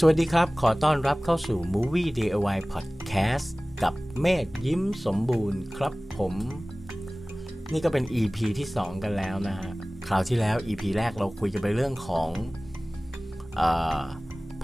สวัสดีครับ ขอต้อนรับเข้าสู่ Movie DIY Podcast กับเมธยิ้มสมบูรณ์ครับผม นี่ก็เป็น EP ที่ 2 กันแล้วนะฮะ คราวที่แล้ว EP แรกเราคุยกันไปเรื่องของอ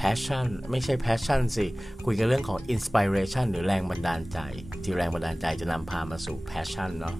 passion ไม่ใช่ passion สิ คุยกันเรื่องของ inspiration หรือแรงบันดาลใจ ที่แรงบันดาลใจจะนำพามาสู่ passion เนาะ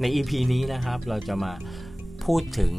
ใน EP นี้นะครับเราจะมาพูดถึง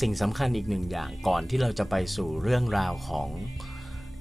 สิ่งสำคัญอีกหนึ่งอย่างก่อนที่เราจะไปสู่เรื่องราวของ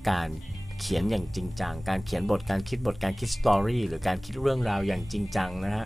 การเขียนอย่างจริงจัง การเขียนบท การคิดบท การคิดสตอรี่หรือการคิดเรื่องราวอย่างจริงจังนะฮะ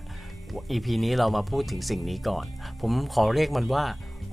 EP นี้เรามาพูดถึงสิ่งนี้ก่อน ผมขอเรียกมันว่า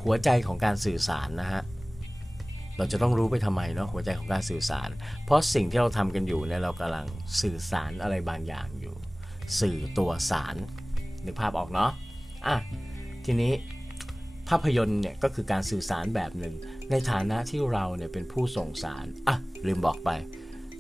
หัวใจของการสื่อสารนะฮะ เราจะต้องรู้ไปทำไมเนาะหัวใจของการสื่อสาร เพราะสิ่งที่เราทำกันอยู่เนี่ยเรากำลังสื่อสารอะไรบางอย่างอยู่ สื่อตัวสารนึกภาพออกเนาะ อะ ทีนี้ภาพยนตร์เนี่ยก็คือการสื่อสารแบบหนึ่ง ในฐานะที่เราเนี่ยเป็นผู้ส่งสารอะลืมบอกไป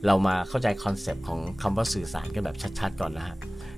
เรามาเข้าใจคอนเซปต์ของคำว่าสื่อสารกันแบบชัดๆ ก่อนนะฮะ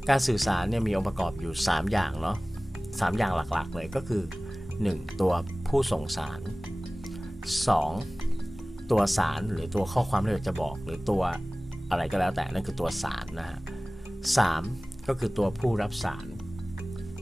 การสื่อสารเนี่ยมีองค์ประกอบอยู่ 3 อย่างเนาะสามอย่างหลักๆเลยก็คือ 1. ตัวผู้ส่งสาร 2. ตัวสารหรือตัวข้อความที่เราจะบอก หรือตัวอะไรก็แล้วแต่นั่นคือตัวสารนะฮะสามก็คือตัวผู้รับสาร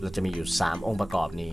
เราจะมีอยู่ 3 องค์ประกอบนี้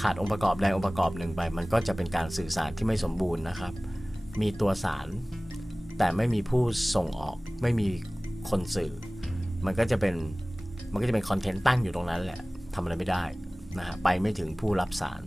ขาดองค์ประกอบใดองค์ประกอบหนึ่งไป มันก็จะเป็นการสื่อสารที่ไม่สมบูรณ์นะครับ มีตัวสาร แต่ไม่มีผู้ส่งออก ไม่มีคนสื่อ มันก็จะเป็นมันก็จะเป็นคอนเทนต์ตั้งอยู่ตรงนั้นแหละทำอะไรไม่ได้นะฮะไปไม่ถึงผู้รับสาร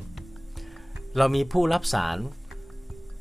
เรามีผู้รับสาร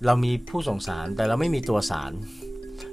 เรามีผู้ส่งสาร แต่เราไม่มีตัวสาร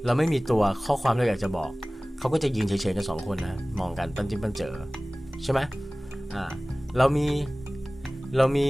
เราไม่มีตัวข้อความที่เราอยากจะบอก เขาก็จะยืนเฉยๆกันสองคนนะ มองกันปั้นจิ้มปั้นเจอ ใช่ไหม อ่าเรามีเรามี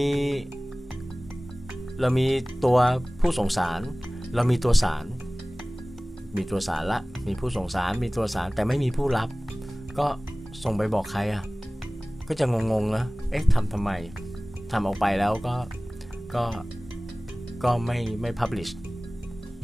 เรามีตัวผู้ส่งสาร เรามีตัวสาร มีตัวสารละ มีผู้ส่งสาร มีตัวสาร แต่ไม่มีผู้รับ ก็ส่งไปบอกใครอะ ก็จะงงๆนะ เอ๊ะทำทำไม ทำออกไปแล้วก็ ก็ ก็ไม่ไม่พับลิช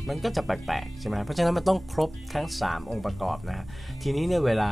มันก็จะแปลกๆ ใช่ไหม เพราะฉะนั้นมันต้องครบทั้ง 3 องค์ประกอบนะฮะ ทีนี้เนี่ยเวลา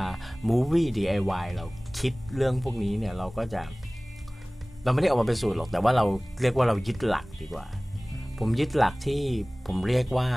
movie DIY เรา คิดเรื่องพวกนี้เนี่ยเราก็จะ เราไม่ได้ออกมาเป็นสูตรหรอก แต่ว่าเราเรียกว่าเรายึดหลักดีกว่า ผมยึดหลักที่ผมเรียกว่า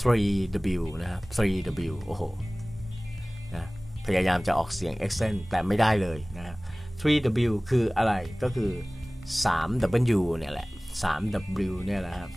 3W นะครับ 3W โอ้โหนะพยายามจะออกเสียง accent แต่ไม่ได้เลยนะครับ 3W คืออะไรก็คือ 3W เนี่ยแหละ 3W เนี่ยนะครับ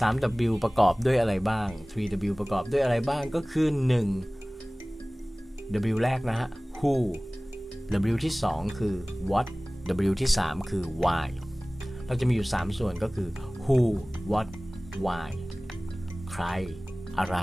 3W ประกอบด้วยอะไรบ้าง 3W ประกอบด้วยอะไรบ้างก็คือ 1 W แรกนะฮะ who W ที่ 2 คือ what W ที่ 3 คือ why เราจะมีอยู่ 3 ส่วนก็คือ who what why ใคร อะไร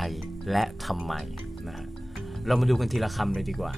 และทำไมนะฮะเรามาดูกันทีละคำเลยดีกว่า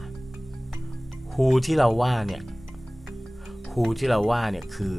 who ที่เราว่าเนี่ย who ที่เราว่าเนี่ยคือ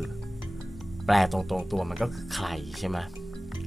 แปลตรงๆตัวมันก็คือใครใช่ไหม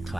ใคร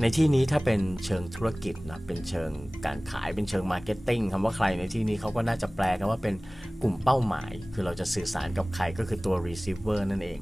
ในที่นี้ถ้าเป็นเชิงธุรกิจนะเป็นเชิงการขายเป็นเชิง marketing คำว่าใครในที่นี้เขาก็น่าจะแปลกันว่าเป็นกลุ่มเป้าหมาย คือเราจะสื่อสารกับใครก็คือตัว receiver นั่นเอง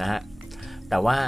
นะฮะแต่ว่า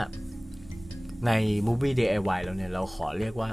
ใน movie DIY เราเนี่ยเราขอเรียกว่า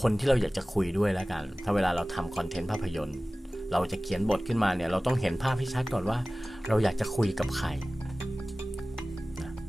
คนที่เราอยากจะคุยด้วยแล้วกัน ถ้าเวลาเราทำคอนเทนต์ภาพยนตร์ เราจะเขียนบทขึ้นมาเนี่ยเราต้องเห็นภาพให้ชัดก่อนว่า เราอยากจะคุยกับใคร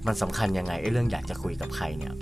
มันสำคัญยังไงไอ้เรื่องอยากจะคุยกับใครเนี่ย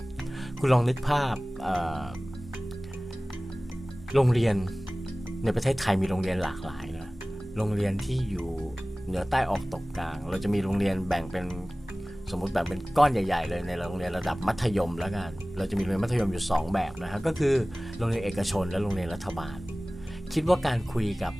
คุณลองนึกภาพโรงเรียนในประเทศไทยมีโรงเรียนหลากหลายนะโรงเรียนที่อยู่เหนือใต้ออกตกกลาง เราจะมีโรงเรียนแบ่งเป็นสมมติแบบเป็นก้อนใหญ่ ๆ เลยในโรงเรียนระดับมัธยมแล้วกัน เราจะมีโรงเรียนมัธยมอยู่ 2 แบบนะฮะก็คือโรงเรียนเอกชนและโรงเรียนรัฐบาล คิดว่าการคุยกับ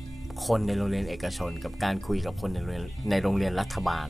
คนในโรงเรียนเอกชน กับการคุยกับคนในโรงเรียนในโรงเรียนรัฐบาล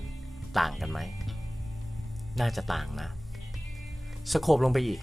ต่างกันไหม น่าจะต่างนะ สโคบลงไปอีก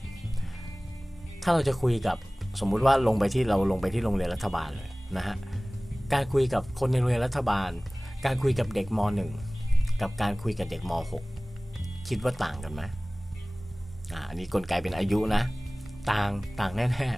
ถ้าเราจะคุยกับสมมุติว่าลงไปที่เราลงไปที่โรงเรียนรัฐบาลเลยนะฮะ การคุยกับคนในโรงเรียนรัฐบาล การคุยกับเด็กม .1 กับการคุยกับเด็กม .6 คิดว่าต่างกันไหมอ่าอันนี้กลไกเป็นอายุนะ ต่างต่างแน่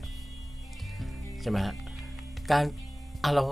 ๆใช่ไหมฮะ การอะเรา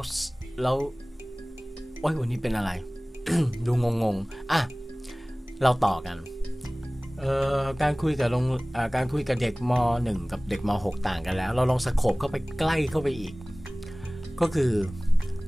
เราโอ้ยวันนี้เป็นอะไร ดูงงๆอะเราต่อกัน การคุยกับลงการคุยกับเด็กม .1 กับเด็กม .6 ต่างกันแล้ว เราลองสโคบเข้าไปใกล้เข้าไปอีก ก็คือ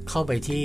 เข้าไปที่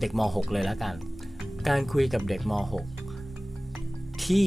เด็กม .6 เลยแล้วกัน การคุยกับเด็กม .6 ที่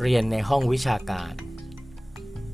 เรียนในห้องวิชาการ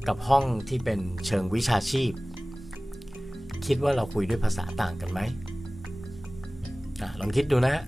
กับห้องที่เป็นเชิงวิชาชีพ คิดว่าเราคุยด้วยภาษาต่างกันไหมอลองคิดดูนะฮะ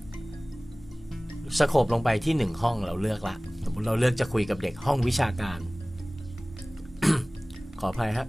สโคบลงไปที่หนึ่งห้องเราเลือกละ สมมติเราเลือกจะคุยกับเด็กห้องวิชาการ ขออภัยครับ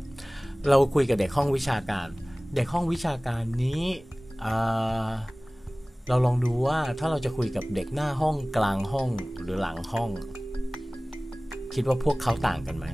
เราคุยกับเด็กห้องวิชาการ เด็กห้องวิชาการนี้เราลองดูว่าถ้าเราจะคุยกับเด็กหน้าห้องกลางห้องหรือหลังห้อง คิดว่าพวกเขาต่างกันไหม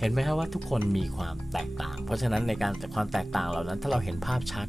เห็นไหมครับว่าทุกคนมีความแตกต่าง เพราะฉะนั้นในการความแตกต่างเหล่านั้น ถ้าเราเห็นภาพชัด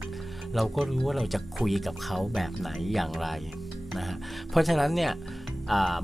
เราก็รู้ว่าเราจะคุยกับเขาแบบไหนอย่างไรนะฮะเพราะฉะนั้นเนี่ย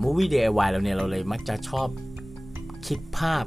มูวี่ DIY เราเนี่ยเราเลยมักจะชอบคิดภาพ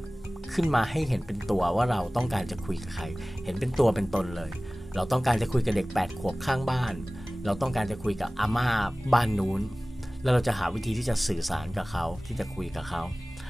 ขึ้นมาให้เห็นเป็นตัวว่าเราต้องการจะคุยกับใคร เห็นเป็นตัวเป็นตนเลย เราต้องการจะคุยกับเด็ก 8 ขวบข้างบ้าน เราต้องการจะคุยกับอาม่าบ้านนู้น แล้วเราจะหาวิธีที่จะสื่อสารกับเขาที่จะคุยกับเขา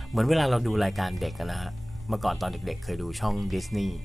เหมือนเวลาเราดูรายการเด็กนะฮะเมื่อก่อนตอนเด็กๆ เคยดูช่องดิสนีย์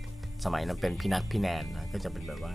สมัยนั้นเป็นพี่นัทพี่แนนนะก็จะเป็นแบบว่า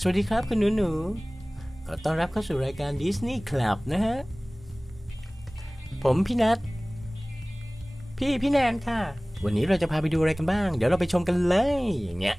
สวัสดีครับคุณหนูหนูขอต้อนรับเข้าสู่รายการดิสนีย์คลับนะฮะ ผมพี่นัทพี่พี่แนนค่ะ วันนี้เราจะพาไปดูอะไรกันบ้าง เดี๋ยวเราไปชมกันเลยอย่างเงี้ย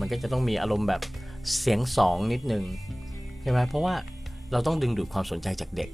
มันก็จะต้องมีอารมณ์แบบเสียงสองนิดนึงใช่ไหมเพราะว่าเราต้องดึงดูดความสนใจจากเด็ก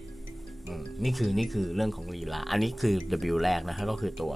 นี่คือนี่คือเรื่องของลีลา อันนี้คือ W แรกนะฮะก็คือตัว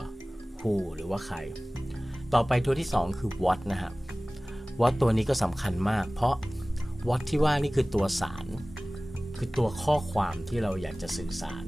who หรือว่าใคร ต่อไปตัวที่ 2 คือ what นะฮะ what ตัวนี้ก็สำคัญมาก เพราะ what ที่ว่านี่คือตัวสาร คือตัวข้อความที่เราอยากจะสื่อสาร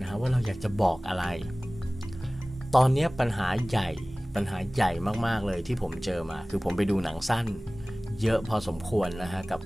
นะฮะว่าเราอยากจะบอกอะไร ตอนนี้ปัญหาใหญ่ปัญหาใหญ่มากๆเลยที่ผมเจอมา คือผมไปดูหนังสั้น เยอะพอสมควรนะฮะกับ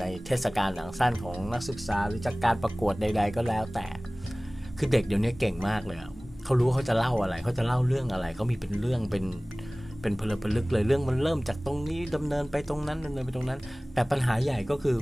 ในเทศกาลหนังสั้นของนักศึกษาหรือจากการประกวดใด ๆ ก็แล้วแต่ คือเด็กเดี๋ยวนี้เก่งมากเลยเขารู้เขาจะเล่าอะไรเขาจะเล่าเรื่องอะไรเขามีเป็นเรื่องเป็นเป็นเพลเพลึกเลยเรื่องมันเริ่มจากตรงนี้ดำเนินไปตรงนั้นดำเนินไปตรงนั้น แต่ปัญหาใหญ่ก็คือ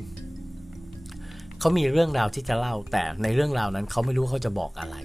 เขามีเรื่องราวที่จะเล่า แต่ในเรื่องราวนั้นเขาไม่รู้เขาจะบอกอะไร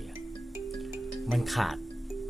มันขาด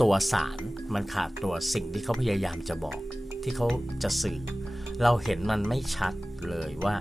ตัวสาร มันขาดตัวสิ่งที่เขาพยายามจะบอก ที่เขาจะสื่อ เราเห็นมันไม่ชัดเลยว่า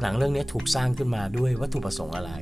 หนังเรื่องนี้ถูกสร้างขึ้นมาด้วยวัตถุประสงค์อะไร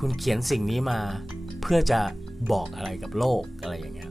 คุณเขียนสิ่งนี้มาเพื่อจะบอกอะไรกับโลกอะไรอย่างเงี้ย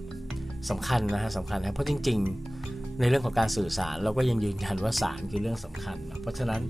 สำคัญนะฮะสำคัญนะเพราะจริง ๆ ในเรื่องของการสื่อสารเราก็ยังยืนยันว่าสารคือเรื่องสำคัญนะเพราะฉะนั้น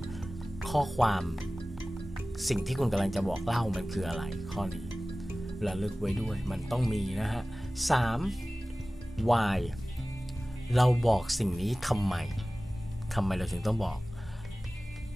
ข้อความ สิ่งที่คุณกำลังจะบอกเล่ามันคืออะไรข้อนี้ระลึกไว้ด้วยมันต้องมีนะฮะ 3. why เราบอกสิ่งนี้ทำไมทำไมเราถึงต้องบอก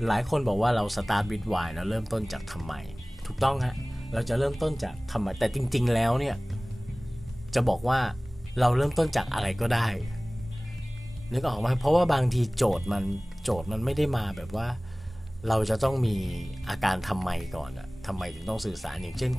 หลายคนบอกว่าเรา start with why เราเริ่มต้นจากทำไม ถูกต้องฮะ เราจะเริ่มต้นจากทำไม แต่จริง ๆ แล้วเนี่ย จะบอกว่าเราเริ่มต้นจากอะไรก็ได้นึกออกไหมเพราะว่าบางทีโจทย์มันโจทย์มันไม่ได้มาแบบว่า เราจะต้องมีอาการทำไมก่อนอะทำไมถึงต้องสื่อสารอย่างเช่น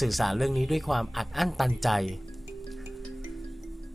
สื่อสารเรื่องนี้ด้วยความอัดอั้นตันใจ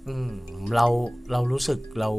อืมเราเรารู้สึกเรา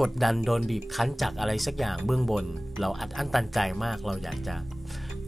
กดดันโดนบีบคั้นจากอะไรสักอย่างเบื้องบน เราอัดอั้นตันใจมาก เราอยากจะ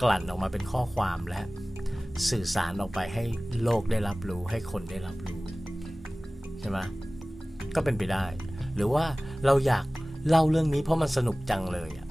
กลั่นออกมาเป็นข้อความและสื่อสารออกไปให้โลกได้รับรู้ให้คนได้รับรู้ใช่ไหมก็เป็นไปได้ หรือว่าเราอยากเล่าเรื่องนี้เพราะมันสนุกจังเลยอะ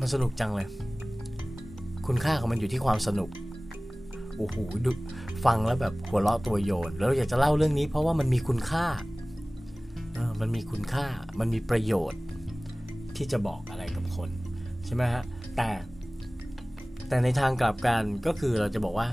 มันสนุกจังเลย คุณค่าของมันอยู่ที่ความสนุก โอ้โหดูฟังแล้วแบบหัวเราะตัวโยน แล้วอยากจะเล่าเรื่องนี้เพราะว่ามันมีคุณค่าเออมันมีคุณค่า มันมีประโยชน์ที่จะบอกอะไรกับคน ใช่ไหมฮะ แต่แต่ในทางกลับกันก็คือเราจะบอกว่า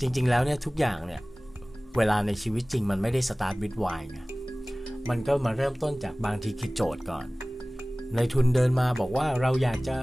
จริง ๆ แล้วเนี่ยทุกอย่างเนี่ย เวลาในชีวิตจริงมันไม่ได้สตาร์ทวิดไวไงมันก็มาเริ่มต้นจากบางทีคิดโจทย์ก่อน ในทุนเดินมาบอกว่าเราอยากจะ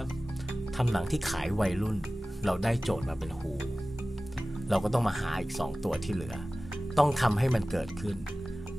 ทำหนังที่ขายวัยรุ่น เราได้โจทย์มาเป็นหู เราก็ต้องมาหาอีก 2 ตัวที่เหลือ ต้องทำให้มันเกิดขึ้น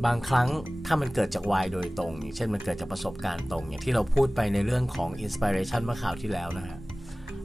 บางครั้งถ้ามันเกิดจากวายโดยตรง อย่างเช่นมันเกิดจากประสบการณ์ตรง อย่างที่เราพูดไปในเรื่องของอินสปิเรชันเมื่อข่าวที่แล้วนะฮะ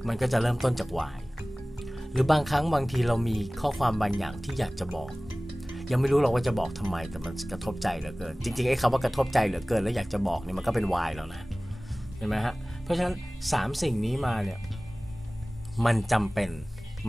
มันก็จะเริ่มต้นจากวายหรือบางครั้งบางทีเรามีข้อความบางอย่างที่อยากจะบอก ยังไม่รู้เราว่าจะบอกทำไมแต่มันกระทบใจเหลือเกิน จริงๆไอ้คำว่ากระทบใจเหลือเกิน แล้วอยากจะบอกเนี่ยมันก็เป็นวายแล้วนะ เห็นไหมฮะ เพราะฉะนั้น 3 สิ่งนี้มาเนี่ยมันจำเป็น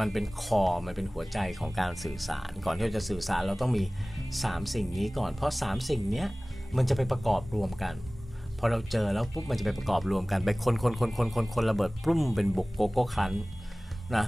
มันเป็นคอมันเป็นหัวใจของการสื่อสาร ก่อนที่เราจะสื่อสารเราต้องมี 3 สิ่งนี้ก่อน เพราะ 3 สิ่งเนี้ยมันจะไปประกอบรวมกันพอเราเจอแล้วปุ๊บมันจะไปประกอบรวมกันไปคนคนคนคนคนคนระเบิดปุ้มเป็นบุกโกโก้คันนะ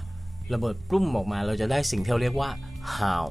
ระเบิดปุ้มออกมาเราจะได้สิ่งที่เราเรียกว่า how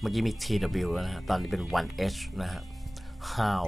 เมื่อกี้มี TW แล้วนะฮะตอนนี้เป็น 1H นะฮะ how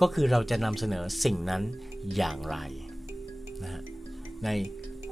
ก็คือเราจะนำเสนอสิ่งนั้นอย่างไรนะฮะใน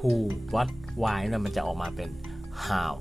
who what why นะมันจะออกมาเป็น how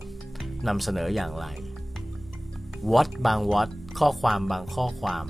นำเสนออย่างไร what บาง what ข้อความบางข้อความ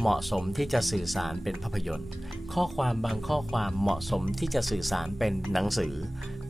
เหมาะสมที่จะสื่อสารเป็นภาพยนตร์ ข้อความบางข้อความเหมาะสมที่จะสื่อสารเป็นหนังสือ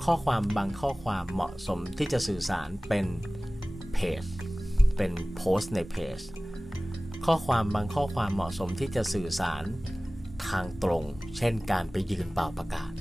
ข้อความบางข้อความเหมาะสมที่จะสื่อสารเป็นเพจเป็นโพสต์ในเพจ ข้อความบางข้อความเหมาะสมที่จะสื่อสารทางตรง เช่นการไปยืนเป่าประกาศ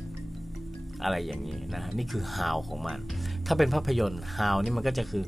อะไรอย่างนี้นะฮะนี่คือ how ของมัน ถ้าเป็นภาพยนตร์ how นี่มันก็จะคือ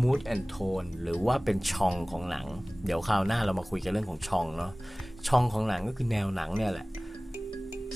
mood and tone หรือว่าเป็นช่องของหนัง เดี๋ยวคราวหน้าเรามาคุยกันเรื่องของช่องเนาะช่องของหนังก็คือแนวหนังเนี่ยแหละ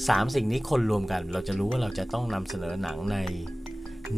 สามสิ่งนี้คนรวมกัน เราจะรู้ว่าเราจะต้องนำเสนอหนังใน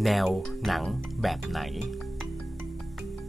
แนวหนังแบบไหน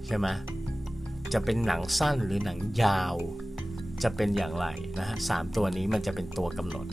ใช่ไหม จะเป็นหนังสั้นหรือหนังยาว จะเป็นอย่างไรนะฮะสามตัวนี้มันจะเป็นตัวกำหนด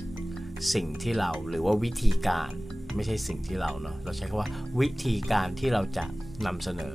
สิ่งที่เราหรือว่าวิธีการไม่ใช่สิ่งที่เราเนาะเราใช้คำว่าวิธีการที่เราจะนำเสนอ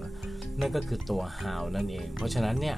นั่นก็คือตัว how นั่นเอง เพราะฉะนั้นเนี่ย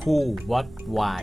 who what why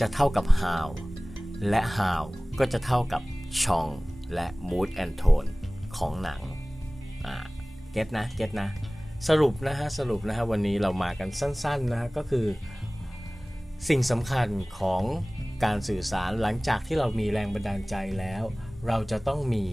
จะเท่ากับ how และ how ก็จะเท่ากับช่องและ mood and tone ของหนังอ่าเก็ตนะเก็ตนะ สรุปนะฮะสรุปนะฮะวันนี้เรามากันสั้นๆนะฮะก็คือสิ่งสำคัญของการสื่อสารหลังจากที่เรามีแรงบันดาลใจแล้ว เราจะต้องมี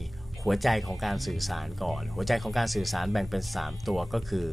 หัวใจของการสื่อสารก่อน หัวใจของการสื่อสารแบ่งเป็น 3 ตัวก็คือ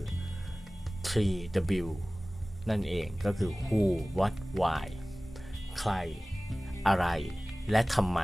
3W นั่นเองก็คือ who what why ใคร อะไร และทำไม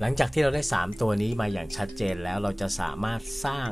หลังจากที่เราได้ 3 ตัวนี้มาอย่างชัดเจนแล้วเราจะสามารถสร้าง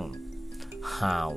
how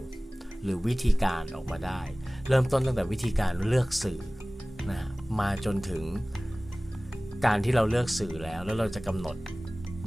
หรือวิธีการออกมาได้ เริ่มต้นตั้งแต่วิธีการเลือกสื่อนะมาจนถึงการที่เราเลือกสื่อแล้ว แล้วเราจะกำหนด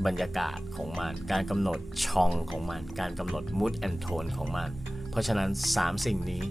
บรรยากาศของมัน การกำหนดช่องของมัน การกำหนด mood and tone ของมัน เพราะฉะนั้น 3 สิ่งนี้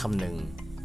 คำนึง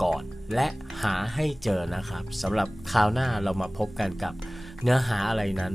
ก่อน และหาให้เจอนะครับสำหรับคราวหน้าเรามาพบกันกับเนื้อหาอะไรนั้น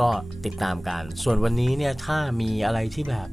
ก็ติดตามกัน ส่วนวันนี้เนี่ยถ้ามีอะไรที่แบบ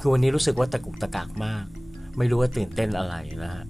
คือวันนี้รู้สึกว่าตะกุกตะกักมาก ไม่รู้ว่าตื่นเต้นอะไรนะฮะ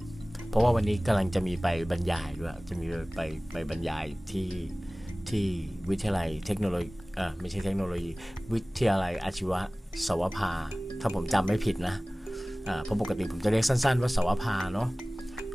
เพราะว่าวันนี้กำลังจะมีไปบรรยายด้วย จะมีไปไปบรรยายที่ที่วิทยาลัยเทคโนโลยีเออไม่ใช่เทคโนโลยี วิทยาลัยอาชีวะสวภา ถ้าผมจำไม่ผิดนะอ่าเพราะปกติผมจะเรียกสั้นๆ ว่าสวภาเนาะ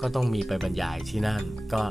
ก็ต้องมีไปบรรยายที่นั่นก็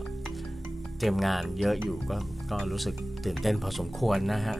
เตรียมงานเยอะอยู่ก็ก็รู้สึกตื่นเต้นพอสมควรนะฮะ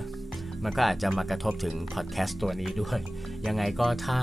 มันก็อาจจะมากระทบถึงพอดแคสต์ตัวนี้ด้วย ยังไงก็ถ้า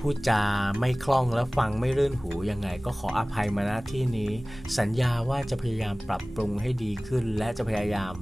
พูดจาไม่คล่องแล้วฟังไม่รื่นหูยังไง ก็ขออภัยมาณที่นี้ สัญญาว่าจะพยายามปรับปรุงให้ดีขึ้น และจะพยายาม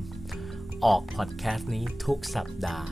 ออกพอดแคสต์นี้ทุกสัปดาห์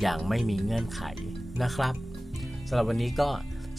อย่างไม่มีเงื่อนไขนะครับสำหรับวันนี้ก็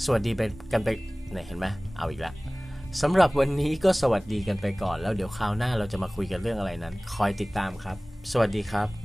สวัสดีไปกันไปไหนเห็นไหมเอาอีกแล้วสำหรับวันนี้ก็สวัสดีกันไปก่อน แล้วเดี๋ยวคราวหน้าเราจะมาคุยกันเรื่องอะไรนั้น คอยติดตามครับ สวัสดีครับ